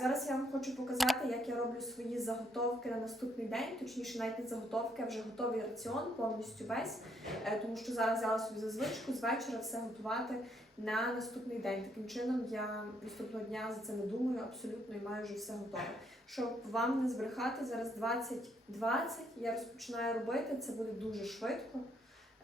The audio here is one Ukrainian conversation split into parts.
зараз я вам хочу показати, як я роблю свої заготовки на наступний день, точніше, навіть не заготовки, а вже готовий раціон повністю весь. Е, Тому що зараз взяла собі за звичку з вечора все готувати на наступний день. Таким чином я наступного дня за це не думаю абсолютно і маю вже все готове. Щоб вам не збрехати, зараз 20.20 я розпочинаю робити. Це буде дуже швидко.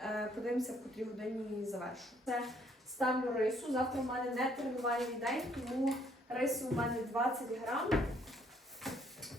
Е, Подивимося, в котрій годині завершу. Це ставлю рису. Завтра в мене не тренувальний день, тому рису в мене 20 грам.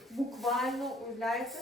Буквально, уявляєте?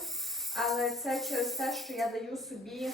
Але це через те, що я даю собі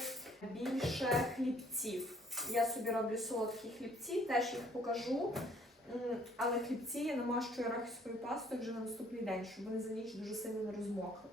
більше хлібців. Я собі роблю солодкі хлібці, теж їх покажу. Але хлібці я намащую арахісовою пастою вже на наступний день, щоб вони за ніч дуже сильно не розмокли.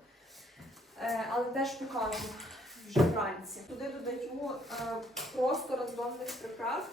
Е, Але теж покажу вже вранці. Туди додаю е, просто рандомних приправ.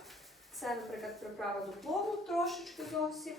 Це, наприклад, приправа до плову трошечки зовсім.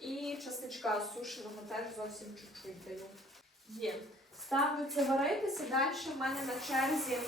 І часничка сушеного теж зовсім чуть-чуть даю. Є. Ставлю це варитися. Далі в мене на черзі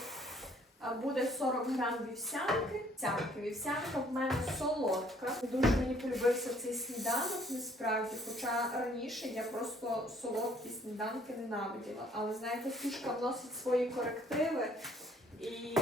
буде 40 грам вівсянки. Вівсянки. Вівсянка в мене солодка. Дуже мені полюбився цей сніданок, насправді. Хоча раніше я просто солодкі сніданки ненавиділа. Але знаєте, фішка вносить свої корективи і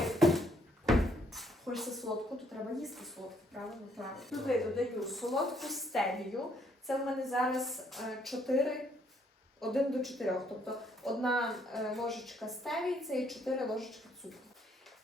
хочеться солодку, то треба їсти солодке, правильно? Правильно. Туди додаю солодку стевію. Це в мене зараз 4, 1 до 4. Тобто одна е, ложечка стевії, це і 4 ложечки цукру.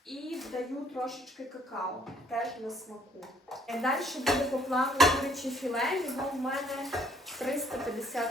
І даю трошечки какао, теж на смаку. Далі буде по плану куряче філе, його в мене 350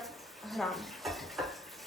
грам.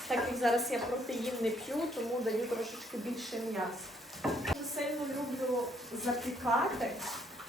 Так як зараз я протеїн не п'ю, тому даю трошечки більше м'яса. Дуже сильно люблю запікати,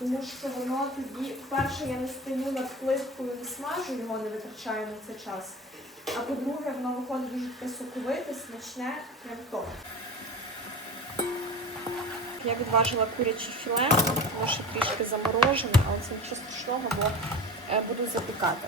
тому що воно тоді, перше, я не стою над плиткою, не смажу його, не витрачаю на це час. А по-друге, воно виходить дуже таке соковите, смачне, прям то. Я відважила куряче філе, воно ще трішки заморожене, але це нічого страшного, бо е, буду запікати.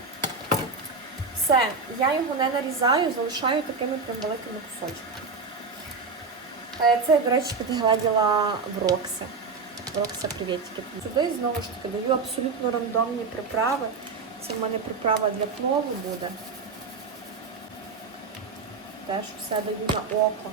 Все, я його не нарізаю, залишаю такими прям великими кусочками. Е, Це, до речі, підгладила в Рокси. Рокса, привітики. Сюди знову ж таки даю абсолютно рандомні приправи. Це в мене приправа для плову буде. Теж все даю на око.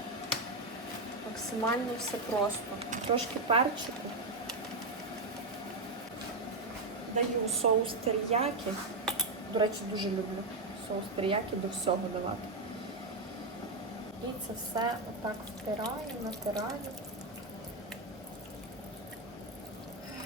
Максимально все просто. Трошки перчику. Даю соус теріякі. До речі, дуже люблю соус теріякі до всього давати. І це все отак втираю, натираю.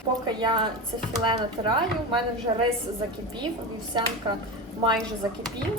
Поки я це філе натираю, в мене вже рис закипів, вівсянка майже закипіла.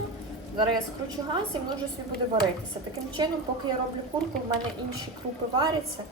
Зараз я скручу газ і вже собі буде варитися. Таким чином, поки я роблю курку, в мене інші крупи варяться.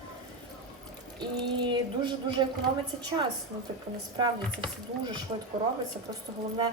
І дуже-дуже економиться час. Ну, типу, насправді це все дуже швидко робиться. Просто головне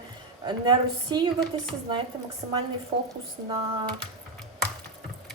е, не розсіюватися, знаєте, максимальний фокус на,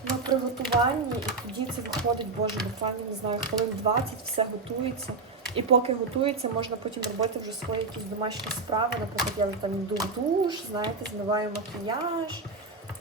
на приготуванні. І тоді це виходить, боже, буквально не знаю, хвилин 20 все готується. І поки готується, можна потім робити вже свої якісь домашні справи. Наприклад, я там йду в душ, знаєте, змиваю макіяж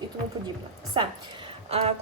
і тому подібне. Все.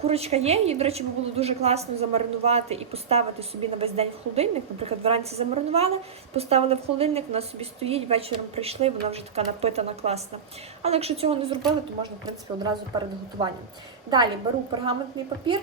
Курочка є, її, до речі, було дуже класно замаринувати і поставити собі на весь день в холодильник. Наприклад, вранці замаринували, поставили в холодильник, вона собі стоїть, вечором прийшли, вона вже така напитана, класна. Але якщо цього не зробили, то можна, в принципі, одразу перед готуванням. Далі беру пергаментний папір,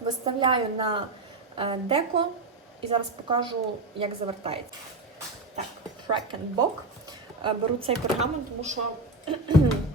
виставляю на е, деко і зараз покажу, як завертається. Так, фрекенбок. Е, Беру цей пергамент, тому що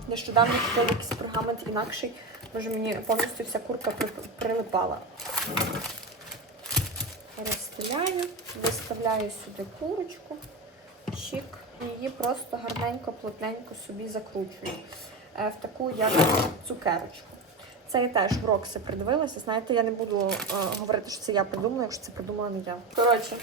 нещодавно купила якийсь пергамент інакший. Може мені повністю вся курка прилипала. Розстеляю, виставляю сюди курочку, чик, і її просто гарненько, плотненько собі закручую е, в таку як цукерочку. Це я теж в Рокси придивилася. Знаєте, я не буду е, говорити, що це я придумала, якщо це придумала не я. Коротше,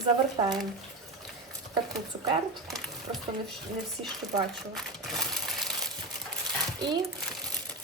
завертаємо таку цукерочку, просто не, не всі ще бачили. І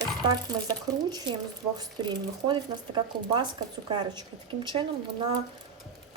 ось так ми закручуємо з двох сторін. Виходить у нас така ковбаска цукерочка. Таким чином вона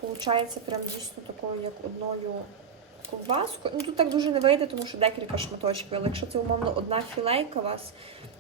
виходить прям дійсно такою, як одною ковбаскою. Ну тут так дуже не вийде, тому що декілька шматочків. Але якщо це умовно одна філейка у вас,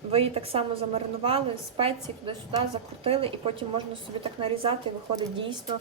ви її так само замаринували, спеції туди-сюди закрутили, і потім можна собі так нарізати, і виходить дійсно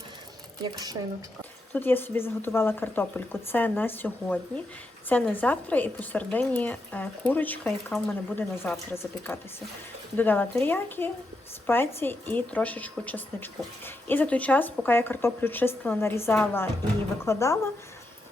як шиночка. Тут я собі заготувала картопельку. Це на сьогодні, це на завтра і посередині е, курочка, яка в мене буде на завтра запікатися. Додала теріяки, спеції і трошечку чесничку. І за той час, поки я картоплю чистила, нарізала і викладала,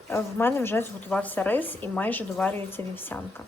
в мене вже зготувався рис і майже доварюється вівсянка.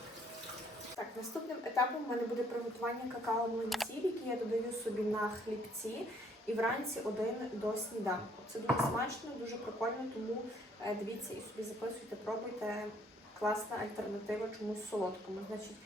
Так, наступним етапом в мене буде приготування какао-млинців, які я додаю собі на хлібці і вранці один до сніданку. Це дуже смачно, дуже прикольно, тому е, дивіться і собі записуйте, пробуйте. Класна альтернатива чомусь солодкому. Значить,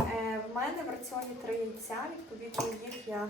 е, в мене в раціоні три яйця, відповідно, їх я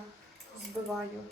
збиваю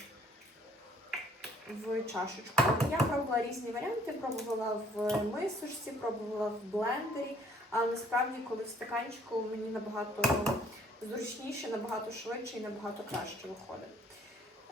в чашечку. Я пробувала різні варіанти, пробувала в мисочці, пробувала в блендері, але насправді, коли в стаканчику мені набагато зручніше, набагато швидше і набагато краще виходить.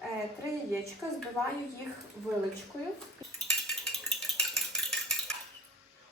Е, Три яєчка, збиваю їх виличкою.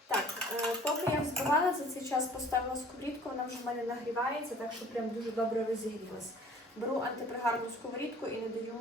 Так, е, поки я взбивала, за цей час поставила сковорідку, вона вже в мене нагрівається, так що прям дуже добре розігрілась. Беру антипригарну сковорідку і не даю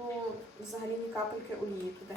взагалі ні капельки олії туди.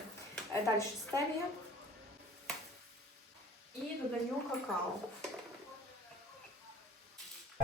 Е, Далі стевія. І додаю какао.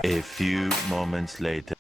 A few moments later.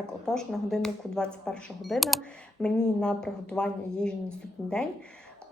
Так, отож, на годиннику 21 година мені на приготування їжі на наступний день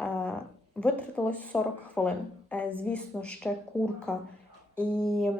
е, витратилось 40 хвилин. Е, звісно, ще курка і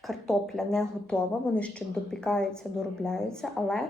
картопля не готова, вони ще допікаються, доробляються, але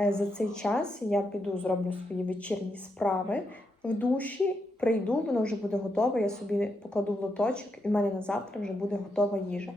е, за цей час я піду зроблю свої вечірні справи в душі, прийду, воно вже буде готове, я собі покладу в лоточок, і в мене на завтра вже буде готова їжа.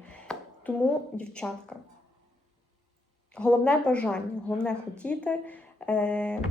Тому, дівчатка, Головне бажання, головне хотіти е,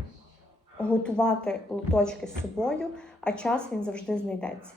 готувати лоточки з собою, а час він завжди знайдеться.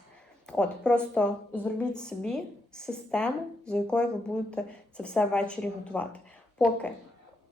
От, просто зробіть собі систему, за якою ви будете це все ввечері готувати. Поки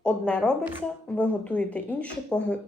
одне робиться, ви готуєте інше,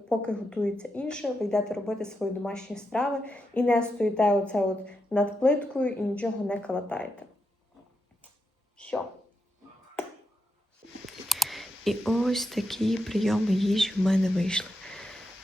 поки, готується інше, ви йдете робити свої домашні страви і не стоїте оце от над плиткою і нічого не калатаєте. Що? І ось такі прийоми їжі в мене вийшли.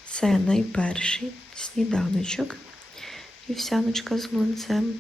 Це найперший сніданочок, вівсяночка з млинцем,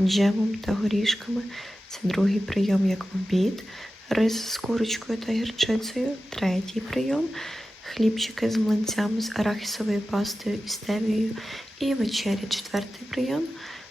джемом та горішками. Це другий прийом як обід, рис з курочкою та гірчицею. Третій прийом хлібчики з млинцями з арахісовою пастою і стевією. І вечеря четвертий прийом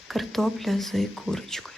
картопля з курочкою.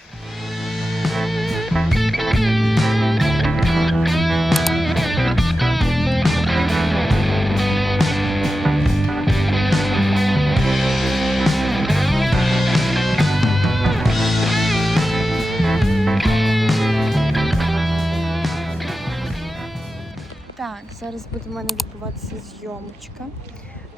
Зараз буде в мене відбуватися зйомочка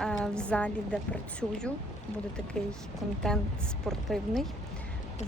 е, в залі, де працюю. Буде такий контент спортивний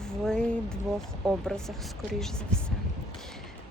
в двох образах, скоріш за все.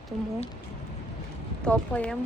Тому топаємо.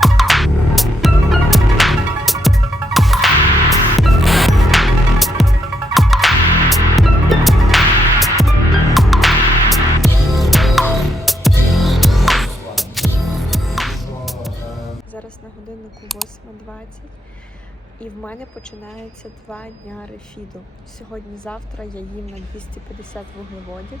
І в мене починається два дня рефіду. Сьогодні-завтра я їм на 250 вуглеводів.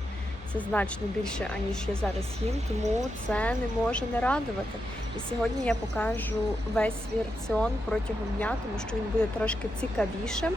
Це значно більше, аніж я зараз їм, тому це не може не радувати. І сьогодні я покажу весь свій раціон протягом дня, тому що він буде трошки цікавішим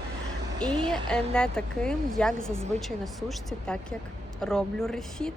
і не таким, як зазвичай на сушці, так як роблю рефіт.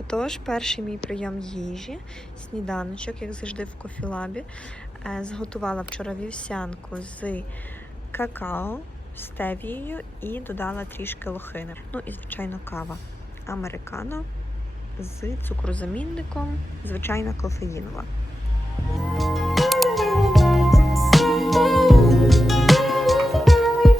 Отож, перший мій прийом їжі, сніданочок, як завжди в кофілабі. Е, Зготувала вчора вівсянку з какао, стевією і додала трішки лохини. Ну і, звичайно, кава американо з цукрозамінником, звичайна кофеїнова.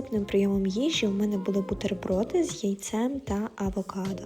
Наступним прийомом їжі у мене були бутерброди з яйцем та авокадо.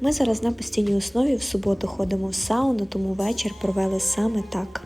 Ми зараз на постійній основі в суботу ходимо в сауну, тому вечір провели саме так.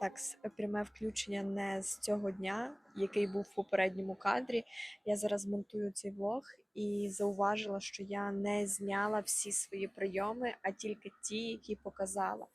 Так, пряме включення не з цього дня, який був в попередньому кадрі. Я зараз монтую цей влог і зауважила, що я не зняла всі свої прийоми, а тільки ті, які показала.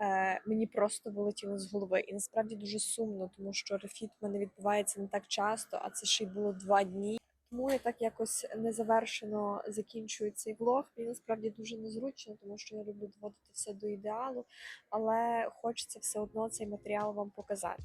Е, мені просто вилетіло з голови. І насправді дуже сумно, тому що рефіт в мене відбувається не так часто, а це ще й було два дні. Тому я так якось незавершено закінчую цей влог. Мені насправді дуже незручно, тому що я люблю доводити все до ідеалу, але хочеться все одно цей матеріал вам показати.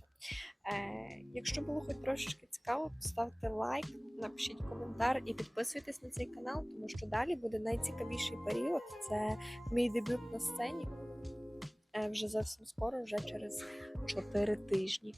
Е, якщо було хоч трошечки цікаво, поставте лайк, напишіть коментар і підписуйтесь на цей канал, тому що далі буде найцікавіший період. Це мій дебют на сцені. Е, вже зовсім скоро, вже через 4 тижні.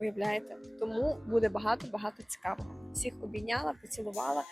Уявляєте? Тому буде багато-багато цікавого. Всіх обійняла, поцілувала.